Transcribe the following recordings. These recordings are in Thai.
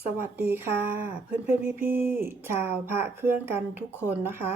สวัสดีค่ะ เพื่อนเพื่อนพี่พี่ชาวพระเครื่องกันทุกคนนะคะ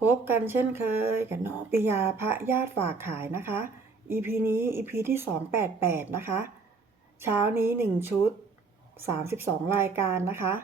พบกันเช่นเคยกับน้องปิยาพระญาติฝากขายนะคะ EP นี้ EP ที่ 288 นะคะ เช้านี้ 1 ชุด 32 รายการนะคะ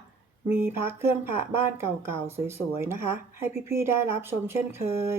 มีพระเครื่องพระบ้านเก่าๆ สวยๆ นะคะ ให้พี่ๆ ได้รับชมเช่นเคย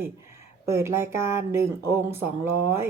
เปิดรายการ 1 องค์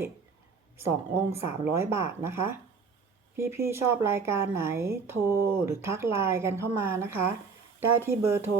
200 2 องค์ 300 บาทนะคะ พี่ๆชอบรายการไหนโทรหรือทักไลน์กันเข้ามานะคะ ได้ที่เบอร์โทร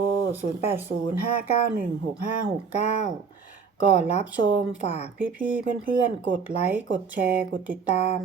0805916569 ก่อนรับชมฝากพี่ๆเพื่อนๆ กดไลค์กดแชร์ กดติดตาม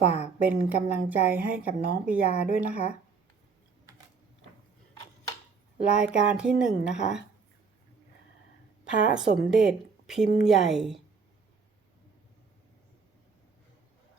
ฝากเป็นกำลังใจให้กับน้องปิยาด้วยนะคะ รายการที่หนึ่งนะคะ พระสมเด็จพิมพ์ใหญ่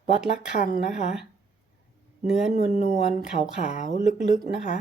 วัดละคังนะคะ เนื้อนวลนวลขาวขาวลึกๆนะคะ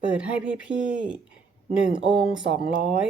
เปิดให้พี่ๆหนึ่งองค์สองร้อย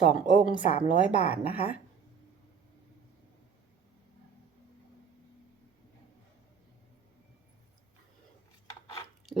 สององค์สามร้อยบาทนะคะ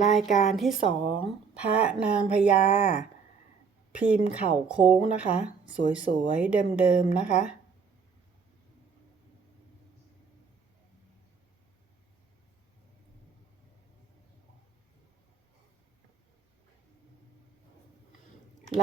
รายการที่สองพระนางพญา พิมพ์เข่าโค้งนะคะ สวยๆ เดิมๆ นะคะ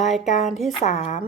รายการที่สาม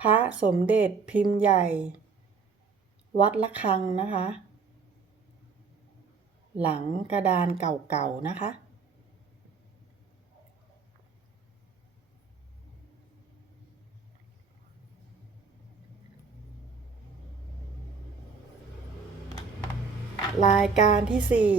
พระสมเด็จพิมพ์ใหญ่ วัดละคังนะคะ หลังกระดานเก่าๆ นะคะ รายการที่สี่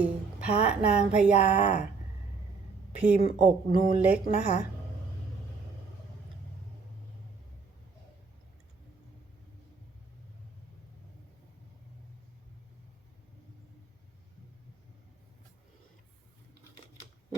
พระนางพญา พิมพ์อกนูนเล็กนะคะ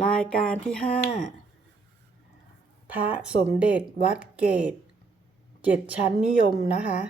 รายการที่ห้าพระสมเด็จวัดเกตเจ็ดชั้นนิยมนะคะ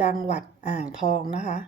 จังหวัดอ่างทองนะคะ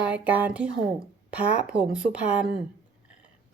รายการที่หกพระผงสุพรรณ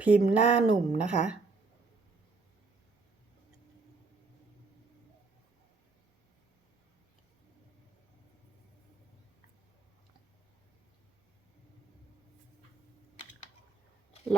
พิมพ์หน้าหนุ่มนะคะ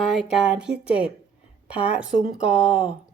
รายการที่เจ็ดพระซุ้มกอ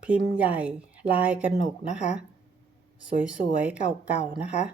พิมพ์ใหญ่ ลายกระหนกนะคะ สวยๆ เก่าๆ นะคะ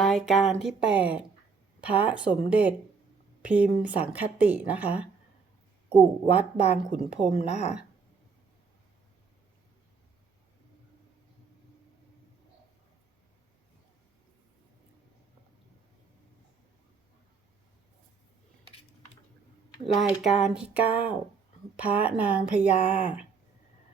รายการที่แปดพระสมเด็จพิมพ์สังคตินะคะ กุวัดบางขุนพรมนะคะ รายการที่เก้าพระนางพญา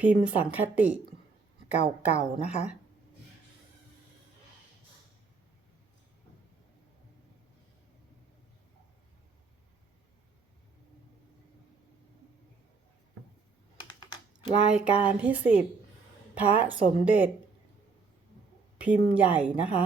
พิมพ์สังคติเก่าๆนะคะ รายการที่สิบพระสมเด็จ พิมพ์ใหญ่นะคะ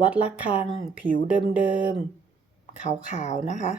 วัดละคัง ผิวเดิมๆ ขาวๆ นะคะ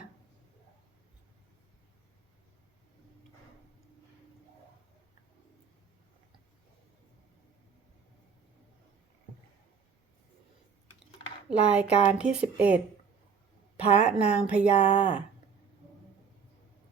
รายการที่สิบเอ็ดพระนางพญา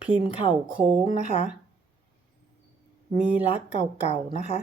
พิมพ์เข่าโค้งนะคะ มีรักเก่าๆนะคะ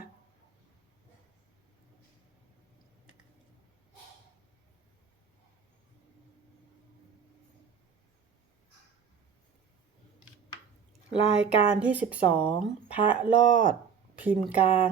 รายการที่สิบสองพระรอด พิมพ์กลาง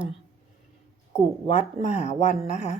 กุวัดมหาวันนะคะ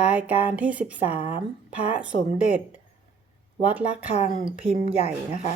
รายการที่ 13 พระสมเด็จ วัดละคังพิมพ์ใหญ่นะคะ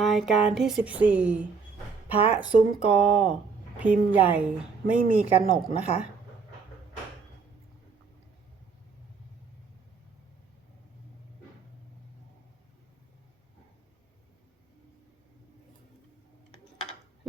รายการที่ 14 พระซุ้มกอ พิมพ์ใหญ่ไม่มีกระหนกนะคะ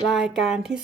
รายการที่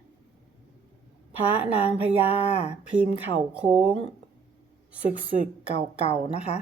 15พระนางพญา พิมพ์เข่าโค้ง ศึกศึกเก่าๆ นะคะ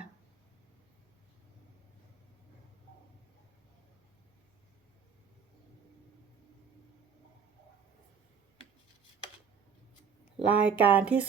รายการที่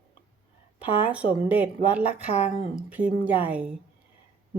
16พระสมเด็จวัดละคัง พิมพ์ใหญ่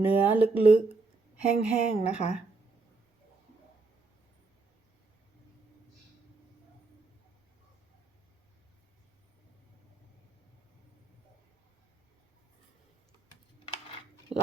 เนื้อลึกๆ แห้งๆ นะคะ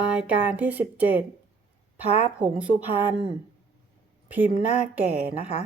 รายการที่ 17พระผงสุพรรณ พิมพ์หน้าแก่นะคะ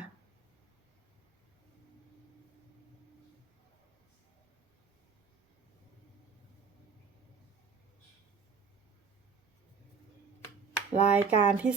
รายการที่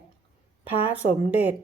18พระสมเด็จ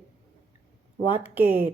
วัดเกต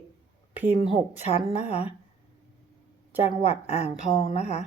พิมพ์ 6 ชั้นนะคะ จังหวัดอ่างทองนะคะ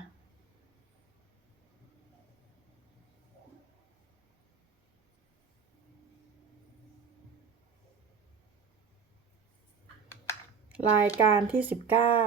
รายการที่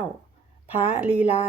19 พระลีลา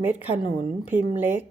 เม็ดขนุนพิมพ์เล็ก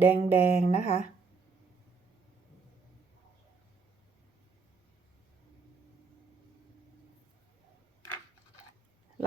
แดงๆ นะคะ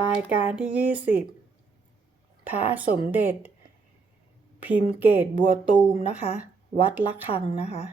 รายการที่ 20 พระสมเด็จ พิมพ์เกตบัวตูมนะคะ วัดละคังนะคะ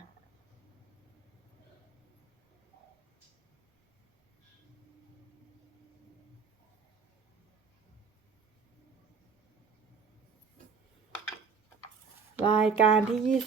รายการที่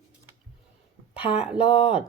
21 พระรอด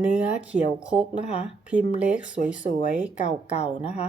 เนื้อเขียวคกนะคะ พิมพ์เล็กสวยๆ เก่าๆ นะคะ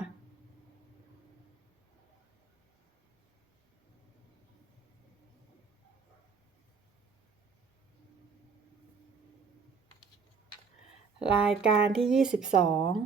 รายการที่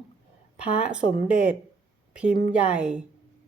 22 พระสมเด็จ พิมพ์ใหญ่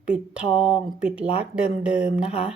ปิดทอง ปิดลักเดิมๆ นะคะ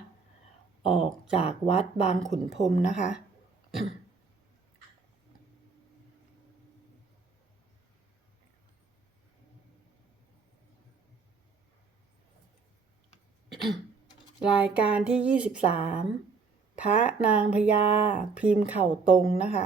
ออกจากวัดบางขุนพรมนะคะ รายการที่ 23 พระนางพญาพิมพ์เข่าตรงนะคะ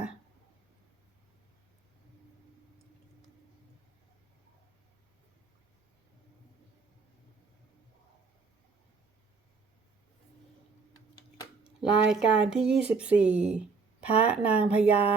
รายการที่ 24 พระนางพญา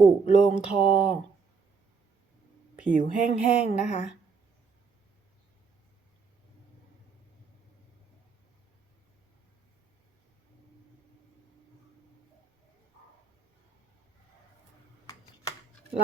กุโลงทอ ผิวแห้งๆ นะคะ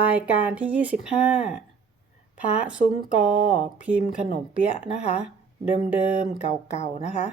รายการที่ 25 พระซุ้มกอพิมพ์ขนมเปี๊ยะนะคะ เดิมๆ เก่าๆ นะคะ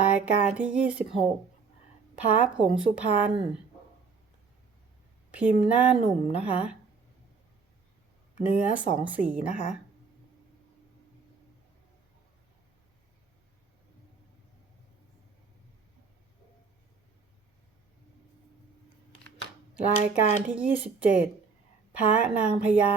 รายการที่ 26พระผงสุพรรณ พิมพ์หน้าหนุ่มนะคะ เนื้อสองสีนะคะ รายการที่ 27พระนางพญา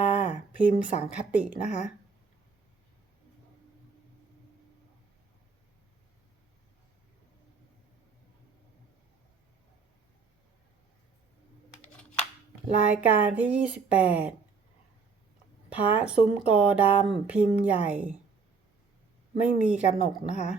พิมพ์สังคตินะคะ รายการที่ 28 พระซุ้มกอดำพิมพ์ใหญ่ ไม่มีกระหนกนะคะ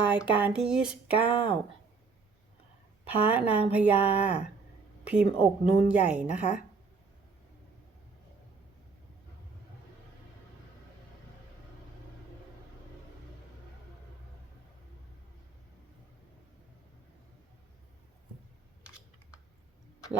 รายการที่ 29 พระนางพญาพิมพ์อกนูนใหญ่นะคะ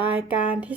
รายการที่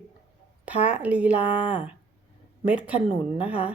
30 พระลีลา เม็ดขนุนนะคะ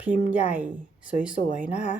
พิมพ์ใหญ่สวย ๆ นะคะ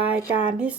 รายการที่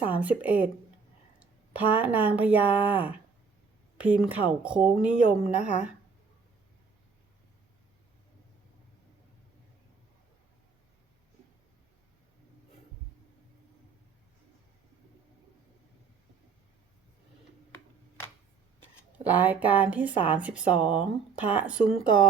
31 พระนางพญา พิมพ์เข่าโค้งนิยมนะคะ รายการที่ 32 พระซุ้มกอ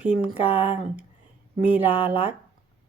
พิมพ์กลาง มีลาลักษ์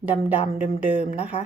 ดำดำเดิมๆนะคะ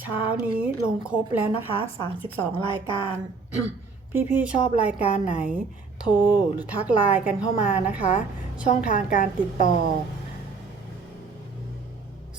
เช้านี้ลงครบแล้วนะคะ 32 รายการ พี่ๆชอบรายการไหน โทรหรือทักไลน์กันเข้ามานะคะ ช่องทางการติดต่อ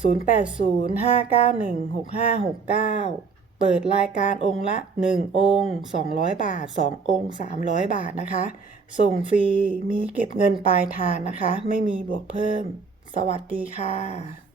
0805916569 เปิดรายการองค์ละ 1 องค์ 200 บาท 2 องค์ 300 บาทนะคะ ส่งฟรีมีเก็บเงินปลายทางนะคะ ไม่มีบวกเพิ่ม สวัสดีค่ะ